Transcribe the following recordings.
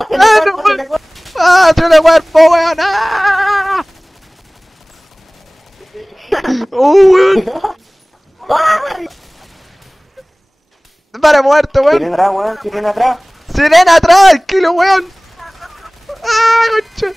¡Ah, no, weón! ¡Ah, tiene cuerpo, weón! ¡Ah! ¡Oh, weón! ¡Para muerto, weón! atrás, weón, tienen atrás. ¡Sirena atrás! ¡El kilo, weón! ¡Ah, concha!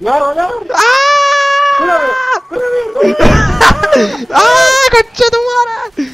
No, no. ¡Ah! ¡Ah, concha tu madre!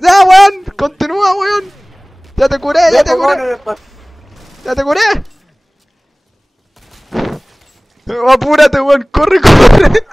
¡Ya, weón! ¡Continúa, weón! ¡Ya te curé, ya te curé! ¡Ya te curé! Apúrate, weón, corre, corre.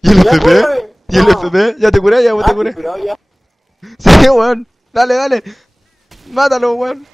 ¿Y el FP? ¿Y el. FP? ¿Ya te curé? ¿Ya te curé? Sí, weón. Dale, dale. Mátalo, weón.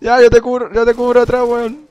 Ya, yo te cubro, yo te cubro atrás, weón.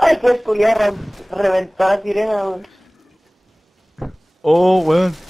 Ay, pues culiar re reventar la sirena, weón. Oh, weón.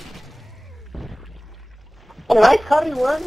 ¿Dónde vais, Harry, weón?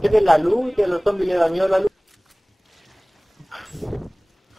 Tiene la luz, que a los zombies le dañó la luz.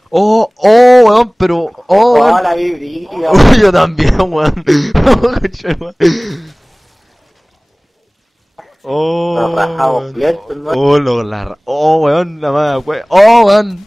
Oh, oh, weón, pero... Oh, Oh, weón. la vi brígida, Oh, yo también, weón. Oh, concha, weón. Oh. Oh, lo, la, oh, weón, la madre, weón. Oh, weón.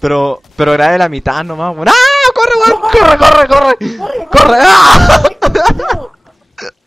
Pero, pero grabé la mitad nomás, weón. ¡Ah! ¡Corre, weón! ¡Corre, corre, corre! ¡Corre! ¡Ah!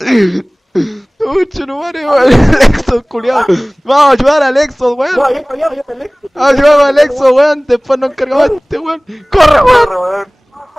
Uy, no weón. El Exo, culiao. Vamos a ayudar al Exo, weón. No, ya, ya está el éxito. Ayúdame al Exo, weón. Después nos encargamos de este, weón. ¡Corre, weón! Corre, weón.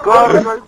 Corre, weón.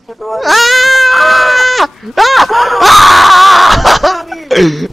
¡Ah! ¡Ah! ¡Ah!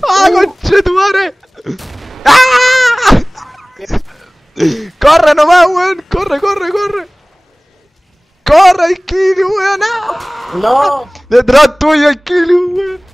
¡Ah, conche tu madre! ¡Ah! ¡Corre nomás, weón! ¡Corre, corre, corre! ¡Corre, Kili, weón! ¡Ah! No. ¡Detrás tuyo, Kili, weón!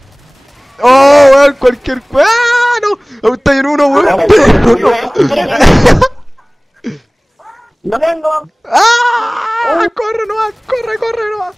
¡Oh, weón! ¡Cualquier weón! ¡Ah, no! ¡Estoy en uno, weón! No vengo. ¡Ah! ¡Corre nomás! ¡Corre, corre nomás!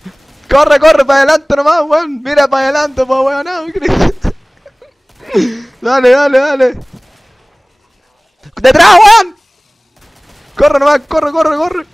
¡Corre, corre! ¡Para adelante nomás, weón! ¡Mira para adelante, pa' weón! no, ¡Dale, dale, dale! ¡Detrás, weón! ¡Corre nomás! ¡Corre, corre, corre!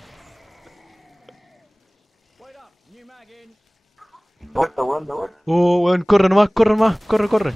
Vuelta, weón, de vuelta. ¡Oh, weón! ¡Corre nomás! ¡Corre nomás! ¡Corre, corre!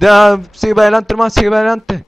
Ya, sigue para adelante nomás! ¡Sigue para adelante!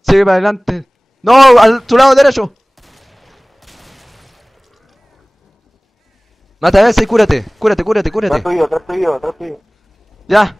¡Sigue para adelante! ¡No! ¡Al tu lado derecho! Mata a ese y cúrate, cúrate, cúrate, Atrás cúrate. tuyo, atrás tuyo, atrás tuyo. Ya,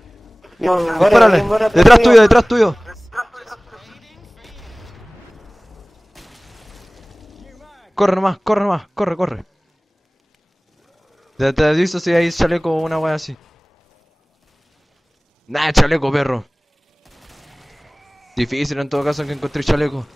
dispárale. Detrás tuyo, detrás tuyo. Corre nomás, corre nomás, corre, corre. Te, te aviso si hay chaleco o una wea así. Nah, chaleco, perro. Difícil en todo caso que encontré chaleco.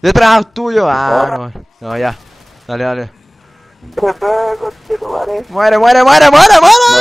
Detrás tuyo. Ah, no, no, ya. Dale, dale. Muere, muere, muere, muere, muere. No,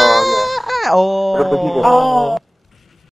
ya. Oh. Pues,